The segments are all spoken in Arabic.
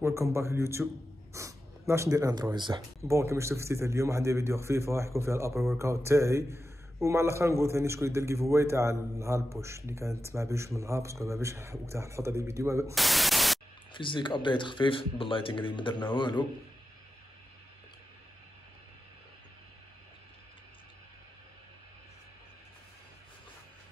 Welcome back ال YouTube ماش ندير intro هزه bon كما شفتي اليوم راح ندير فيديو خفيفه يكون فيها ال upper workout تاعي ومع الآخر نقول ثاني شكون يدير ال giveaway تاع نهار ال push اللي كانت ما بيش من نهار parce que ما بيش وقتها نحط هذا الفيديو physique update خفيف بال lighting اللي ما درنا والو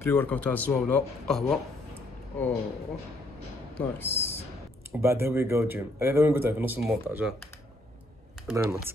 pre workout تاع الزواوله قهوه oh nice وبعدها we go gym هذا وين قلت في نص المونتاج ها هذا المونتاج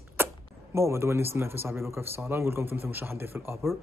bon مادام نستنى في صاحبي دوكا في الصاله نقول لكم فهمت واش راح ندير في ال upper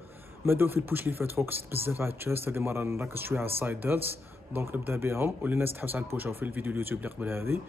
مادام في ال push اللي فات focusيت بزاف على ال chest هذه مره نركز شوية على ال side delts donc نبدا بهم واللي الناس تحوس على ال push أو في الفيديو اليوتيوب اللي قبل هذه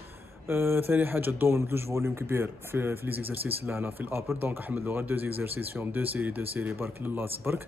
آه، ثاني حاجة الضوء ما نبدلوش volume كبير في في les exercices اللي هنا في ال upper donc نحمد له غير deux exercices فيهم deux séries deux séries برك لل lats برك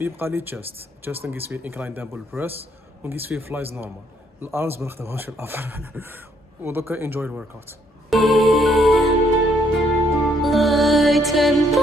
ويبقى لي chest chest نقيس فيه incline dumbbell press ونقيس فيه flys normal ال arms ما نخدمهمش في ال upper ودوكا enjoy ال workout Light and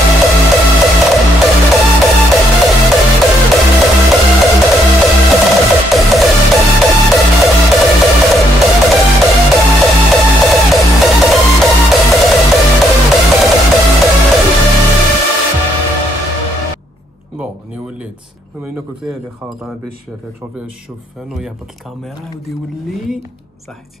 راني وليت بما ناكل فيها اللي خاط أنا باش فيها شغل فيها الشوفان ويهبط الكاميرا ودي يولي صحيتي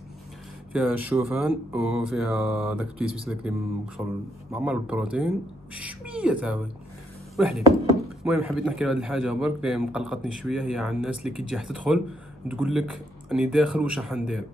فيها الشوفان وفيها داك البيس داك اللي شغل معمر بالبروتين شوية تعاود والحليب المهم حبيت نحكي على هذه الحاجة برك اللي مقلقتني شوية هي على الناس اللي كي تجي تدخل تقول لك اني داخل واش راح ندير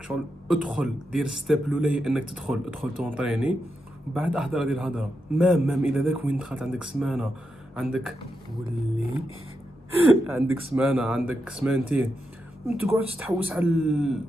شغل ادخل دير ستيب الاولى انك تدخل ادخل تونطريني وبعد احضر هذه الهضره مام مام اذا ذاك وين دخلت عندك سمانه عندك ولي عندك سمانة عندك سمانتين. ما تقعدش تحوس على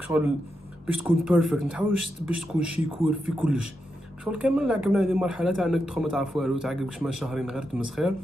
شغل باش تكون بيرفكت ما باش تكون شيكور في كلش. شغل كامل عقبنا هذه المرحلة تاع إنك تدخل ما تعرف والو تعقب ما شهرين غير تمسخير.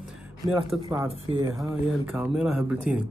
مي راح تطلع فيها يا الكاميرا هبلتيني.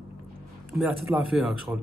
مي راح تطلع فيها شغل.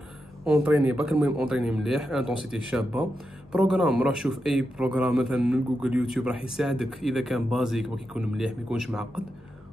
اونطريني باك المهم اونطريني مليح انتونسيتي شابة. programme روح شوف أي programme مثلا من Google YouTube راح يساعدك. إذا كان basique باغي يكون مليح ما يكونش معقد.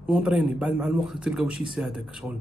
entraîner بعد مع الوقت تلقى واش يساعدك. شغل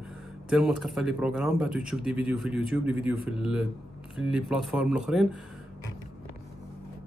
tellement تكثر les programmes بعد تشوف des vidéos في ال YouTube des vidéos في ال... في les plateformes الأخرين.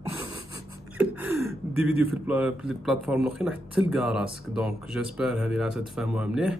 des vidéos في البلا- في ال plateformes الأخرين راح تلقى راسك. donc j'espère هذه لازم تفهموها مليح.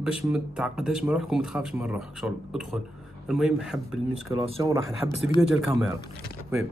باش ما تعقدهاش من روحك وما تخافش من روحك. شغل ادخل. المهم حب الميسكولاسيون راح نحبس الفيديو ديال الكاميرا. المهم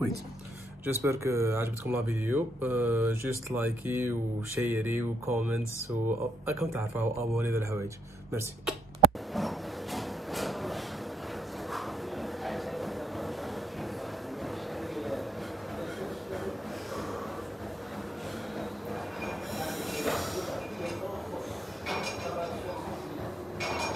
ويت جيسبر عجبتكم لا فيديو جوست لايكي وشيري وكومنتس و راكم تعرفوا ابوني ذا الحوايج ميرسي